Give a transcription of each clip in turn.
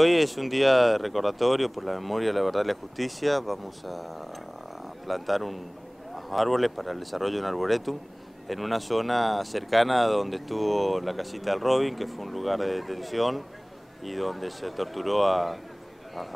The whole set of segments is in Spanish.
Hoy es un día recordatorio por la memoria, la verdad y la justicia. Vamos a plantar árboles para el desarrollo de un arboretum en una zona cercana donde estuvo la casita del Robin, que fue un lugar de detención y donde se torturó a,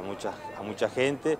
mucha, a mucha gente.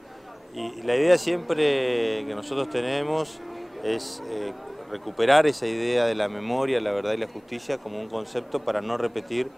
Y, la idea siempre que nosotros tenemos es eh, recuperar esa idea de la memoria, la verdad y la justicia como un concepto para no repetir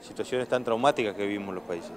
situaciones tan traumáticas que vivimos en los países.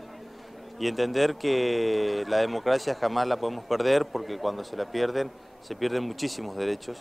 Y entender que la democracia jamás la podemos perder porque cuando se la pierden, se pierden muchísimos derechos,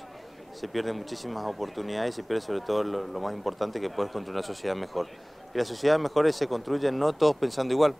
se pierden muchísimas oportunidades y se pierde sobre todo lo, más importante que puedes construir una sociedad mejor. Y las sociedades mejores se construyen no todos pensando igual,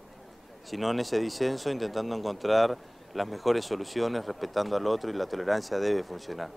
sino en ese disenso intentando encontrar las mejores soluciones, respetando al otro y la tolerancia debe funcionar.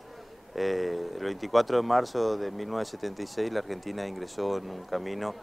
Eh, el 24 de marzo de 1976 la Argentina ingresó en un camino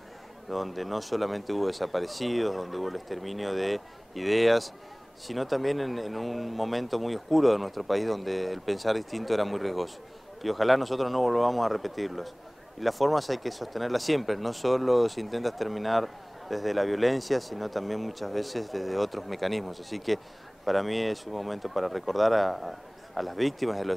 donde no solamente hubo desaparecidos, donde hubo el exterminio de ideas, sino también en, un momento muy oscuro de nuestro país donde el pensar distinto era muy riesgoso. Y ojalá nosotros no volvamos a repetirlos. Y las formas hay que sostenerlas siempre, no solo se intenta terminar desde la violencia, sino también muchas veces desde otros mecanismos. Así que para mí es un momento para recordar a, a las víctimas de los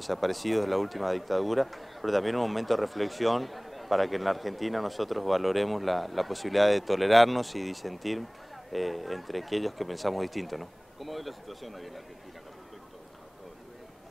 desaparecidos de la última dictadura, pero también un momento de reflexión para que en la Argentina nosotros valoremos la, posibilidad de tolerarnos y disentir eh, entre aquellos que pensamos distinto. ¿no? ¿Cómo ve la situación hoy en la Argentina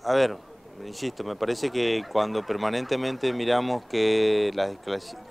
A ver, insisto, me parece que cuando permanentemente miramos que la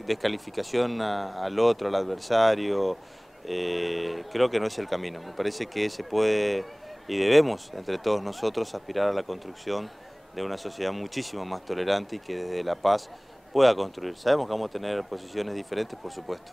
descalificación al otro, al adversario, eh, creo que no es el camino. Me parece que se puede y debemos entre todos nosotros aspirar a la construcción de una sociedad muchísimo más tolerante y que desde la paz pueda construir. Sabemos que vamos a tener posiciones diferentes, por supuesto,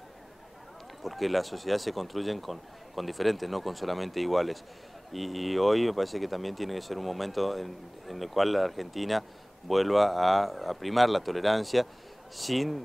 porque las sociedades se construyen con, con diferentes, no con solamente iguales. Y, hoy me parece que también tiene que ser un momento en, el cual la Argentina vuelva a, primar la tolerancia, sin,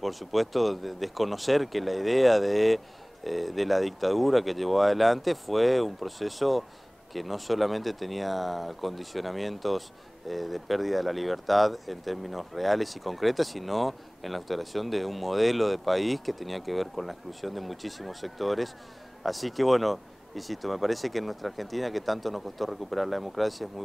por supuesto, desconocer que la idea de, eh, de la dictadura que llevó adelante fue un proceso que no solamente tenía condicionamientos eh, de pérdida de la libertad en términos reales y concretos, sino en la instalación de un modelo de país que tenía que ver con la exclusión de muchísimos sectores. Así que bueno, insisto, me parece que en nuestra Argentina, que tanto nos costó recuperar la democracia, es muy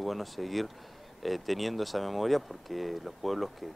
bueno seguir eh, teniendo esa memoria porque los pueblos que,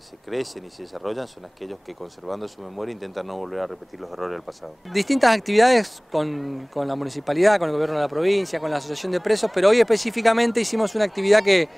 se crecen y se desarrollan son aquellos que conservando su memoria intentan no volver a repetir los errores del pasado. Distintas actividades con, la municipalidad, con el gobierno de la provincia, con la asociación de presos, pero hoy específicamente hicimos una actividad que,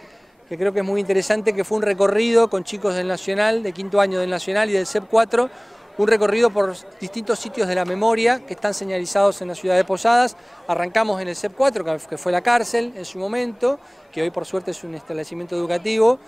que creo que es muy interesante, que fue un recorrido con chicos del Nacional, de quinto año del Nacional y del CEP 4, un recorrido por distintos sitios de la memoria que están señalizados en la ciudad de Posadas. Arrancamos en el CEP 4, que fue la cárcel en su momento, que hoy por suerte es un establecimiento educativo.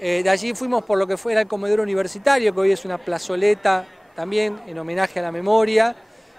Eh, de allí fuimos por lo que fue el comedor universitario, que hoy es una plazoleta también en homenaje a la memoria.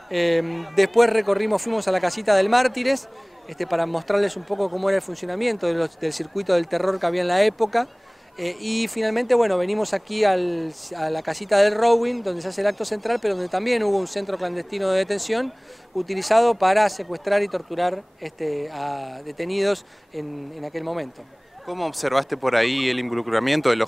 Eh, después recorrimos, fuimos a la casita del Mártires, este, para mostrarles un poco cómo era el funcionamiento del circuito del terror que había en la época. Eh, y finalmente, bueno, venimos aquí a la casita del Rowing, donde se hace el acto central, pero donde también hubo un centro clandestino de detención utilizado para secuestrar y torturar este, a detenidos en, aquel momento. ¿Cómo observaste por ahí el involucramiento de los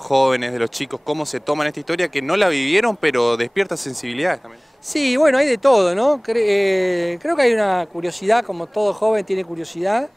jóvenes, de los chicos? ¿Cómo se toman esta historia que no la vivieron, pero despierta sensibilidades también? Sí, bueno, hay de todo, ¿no? Eh, creo que hay una curiosidad, como todo joven tiene curiosidad.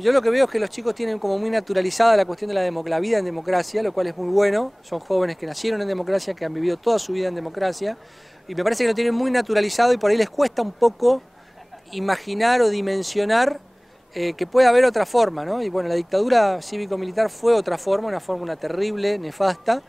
Yo lo que veo es que los chicos tienen como muy naturalizada la cuestión de la, vida en democracia, lo cual es muy bueno. Son jóvenes que nacieron en democracia, que han vivido toda su vida en democracia, y me parece que lo tienen muy naturalizado y por ahí les cuesta un poco imaginar o dimensionar eh, que puede haber otra forma, ¿no? Y bueno, la dictadura cívico-militar fue otra forma, una forma una terrible, nefasta,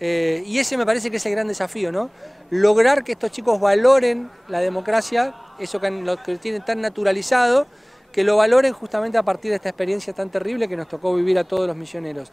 eh, y ese me parece que es el gran desafío, ¿no? Lograr que estos chicos valoren la democracia, eso que, lo que tienen tan naturalizado, que lo valoren justamente a partir de esta experiencia tan terrible que nos tocó vivir a todos los misioneros,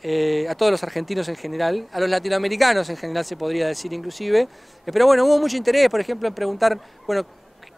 eh, a todos los argentinos en general, a los latinoamericanos en general se podría decir inclusive. Eh, pero bueno, hubo mucho interés, por ejemplo, en preguntar, bueno,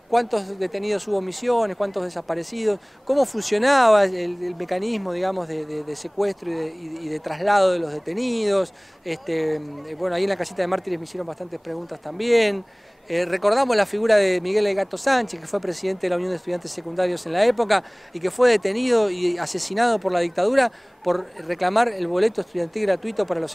cuántos detenidos hubo misiones, cuántos desaparecidos, cómo funcionaba el, mecanismo, digamos, de, secuestro y, de, traslado de los detenidos. Este, eh, bueno, ahí en la casita de mártires me hicieron bastantes preguntas también. Eh, recordamos la figura de Miguel Gato Sánchez, que fue presidente de la Unión de Estudiantes Secundarios en la época y que fue detenido y asesinado por la dictadura por reclamar el boleto estudiantil gratuito para los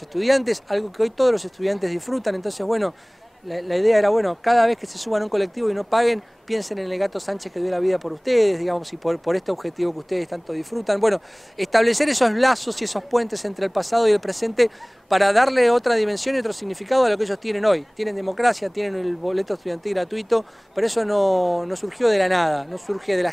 estudiantes, algo que hoy todos los estudiantes disfrutan. Entonces, bueno, la, idea era, bueno, cada vez que se suban a un colectivo y no paguen, piensen en el gato Sánchez que dio la vida por ustedes, digamos, y por, por este objetivo que ustedes tanto disfrutan. Bueno, establecer esos lazos y esos puentes entre el pasado y el presente para darle otra dimensión y otro significado a lo que ellos tienen hoy. Tienen democracia, tienen el boleto estudiantil gratuito, pero eso no, surgió de la nada, no surge de la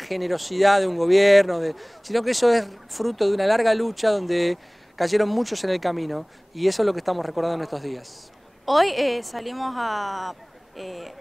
generosidad de un gobierno, sino que eso es fruto de una larga lucha donde cayeron muchos en el camino y eso es lo que estamos recordando en estos días. Hoy eh, salimos a, eh,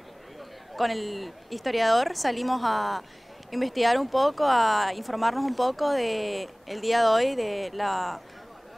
con el historiador, salimos a investigar un poco, a informarnos un poco del el día de hoy, de la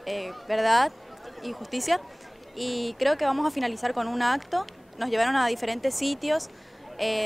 eh, verdad y justicia. Y creo que vamos a finalizar con un acto. Nos llevaron a diferentes sitios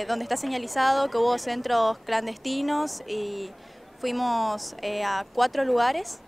donde está señalizado que hubo centros clandestinos y fuimos a cuatro lugares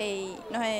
y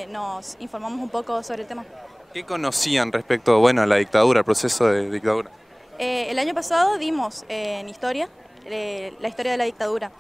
nos informamos un poco sobre el tema. ¿Qué conocían respecto bueno, a la dictadura, al proceso de dictadura? Eh, el año pasado dimos eh, en historia eh, la historia de la dictadura,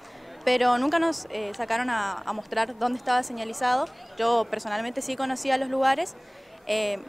pero nunca nos sacaron a, mostrar dónde estaba señalizado. Yo personalmente sí conocía los lugares,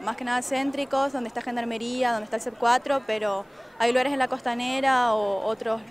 más que nada céntricos, donde está Gendarmería, donde está el CEP 4, pero hay lugares en la costanera o otros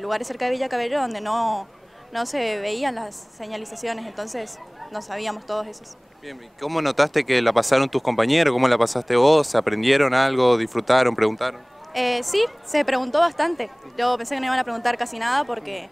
lugares cerca de Villa Cabello donde no, no se veían las señalizaciones, entonces no sabíamos todos esos. Bien, ¿cómo notaste que la pasaron tus compañeros? ¿Cómo la pasaste vos? ¿Aprendieron algo? ¿Disfrutaron? ¿Preguntaron? Eh, sí, se preguntó bastante. Yo pensé que no iban a preguntar casi nada porque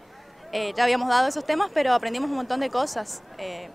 eh, ya habíamos dado esos temas, pero aprendimos un montón de cosas eh,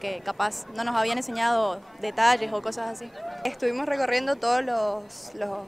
que capaz no nos habían enseñado detalles o cosas así. Estuvimos recorriendo todos los, los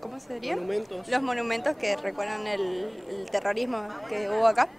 ¿cómo se diría? Monumentos. Los monumentos que recuerdan el terrorismo que hubo acá.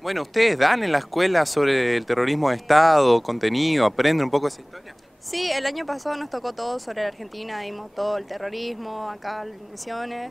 Bueno, ¿ustedes dan en la escuela sobre el terrorismo de Estado, contenido, aprenden un poco esa historia? Sí, el año pasado nos tocó todo sobre la Argentina, dimos todo el terrorismo, acá las misiones,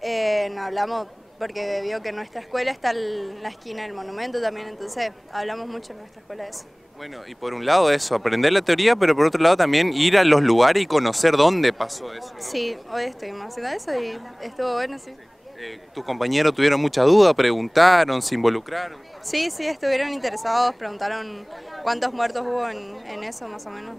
eh, hablamos porque vio que nuestra escuela está en la esquina del monumento también, entonces hablamos mucho en nuestra escuela de eso. Bueno, y por un lado eso, aprender la teoría, pero por otro lado también ir a los lugares y conocer dónde pasó eso. Sí, hoy estuvimos haciendo eso y estuvo bueno, sí. Eh, ¿Tus compañeros tuvieron mucha duda, preguntaron, se involucraron? Sí, sí, estuvieron interesados, preguntaron cuántos muertos hubo en, en eso más o menos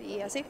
y así.